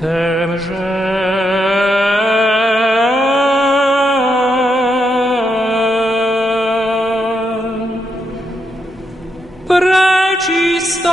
Terme jeune Precisto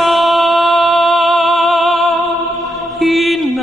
in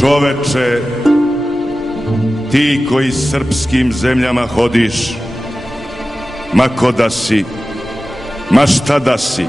Čoveče, ti koji srpskim zemljama hodiš, ma ko da si, ma šta da si,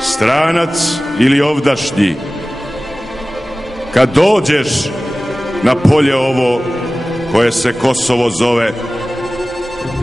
stranac ili ovdašnji, kad dođeš na polje ovo koje se Kosovo zove,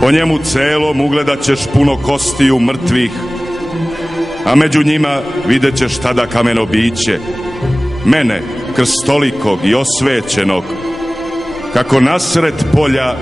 po njemu celom ugledat ćeš puno kostiju mrtvih, a među njima vidjet ćeš tada kameno biće, mene, krstolikog i osvećenog, kako nasred polja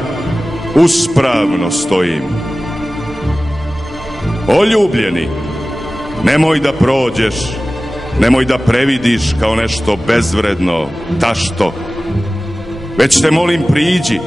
uspravno stojim. Oljubljeni, nemoj da prođeš, nemoj da previdiš kao nešto bezvredno, tašto, već te molim priđi,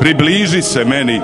približi se meni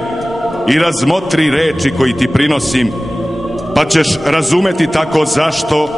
i razmotri reči koji ti prinosim, pa ćeš razumeti tako zašto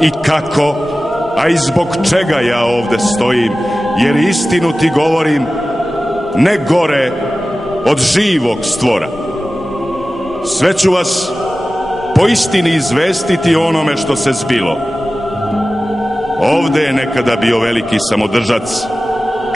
i kako, a i zbog čega ja ovde stojim, jer istinu ti govorim ne gore od živog stvora. Sve ću vas po istini izvestiti onome što se zbilo. Ovde je nekada bio veliki samodržac,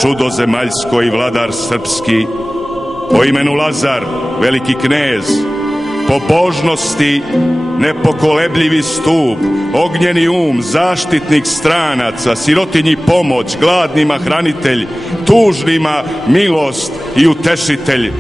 čudo zemaljsko i vladar srpski, po imenu Lazar, veliki knez, po božnosti nepokolebljivi stup, ognjeni um, zaštitnik stranaca, sirotinji pomoć, gladnima hranitelj, tužnima milost i utešitelj,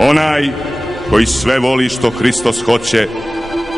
onaj koji sve voli što Hristos hoće,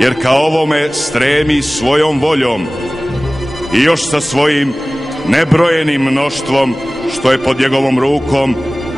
jer ka ovome stremi svojom voljom i još sa svojim nebrojenim mnoštvom što je pod njegovom rukom,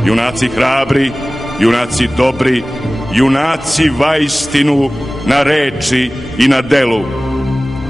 junaci hrabri, junaci dobri, junaci vajstinu na reči i na delu.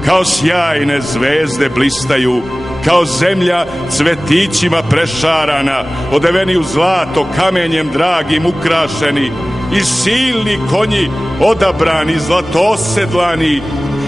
Kao sjajne zvezde blistaju, kao zemlja cvetićima prešarana, odeveni u zlato, kamenjem dragim ukrašeni, i silni konji odabrani, zlatosedlani,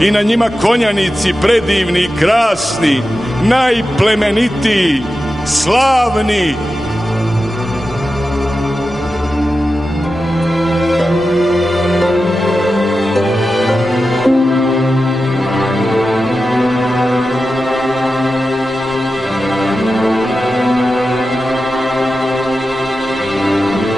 i na njima konjanici predivni, krasni, najplemenitiji, slavni,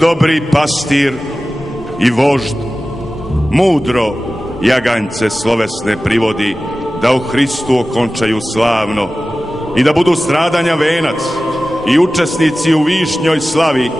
dobri pastir i vožd, mudro jaganjce slovesne privodi, da u Hristu okončaju slavno i da budu stradanja venac i učesnici u višnjoj slavi,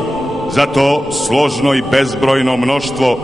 zato složno i bezbrojno mnoštvo,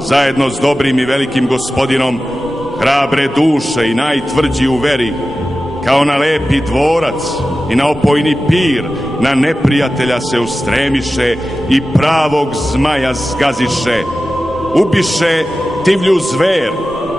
zajedno s dobrim i velikim gospodinom, hrabre duše i najtvrđi u veri, kao na lepi dvorac i na opojni pir, na neprijatelja se ustremiše i pravog zmaja zgaziše, ubiše divlju zver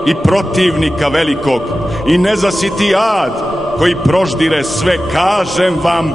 i protivnika velikog i ne zasiti ad koji proždire sve, kažem vam,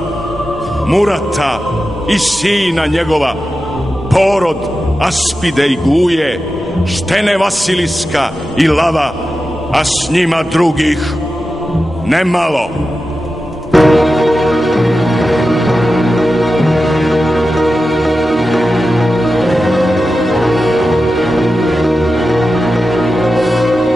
Murata i sina njegova, porod Aspide i Guje, Štene Vasiliska i Lava, a s njima drugih nemalo.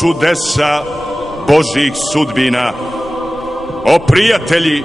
Čudesa Božih sudbina, o prijatelji,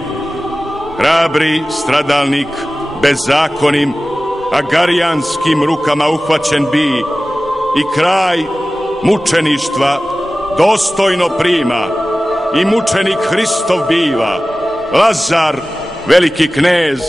hrabri stradalnik, bezakonim, agarijanskim rukama uhvaćen bi, i kraj mučeništva dostojno prima i mučenik Hristov biva, Lazar, veliki knez,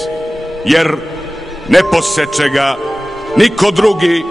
jer ne poseče ga niko drugi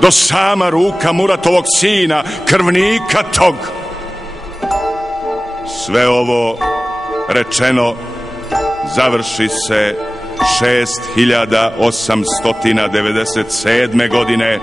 do sama ruka Muratovog sina, krvnika tog. Sve ovo rečeno završi se 6897. godine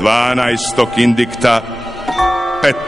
12. indikta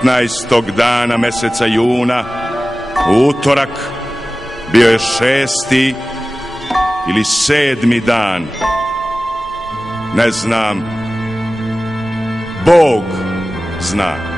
15. dana meseca juna utorak bio je šesti ili sedmi dan ne znam Bog zna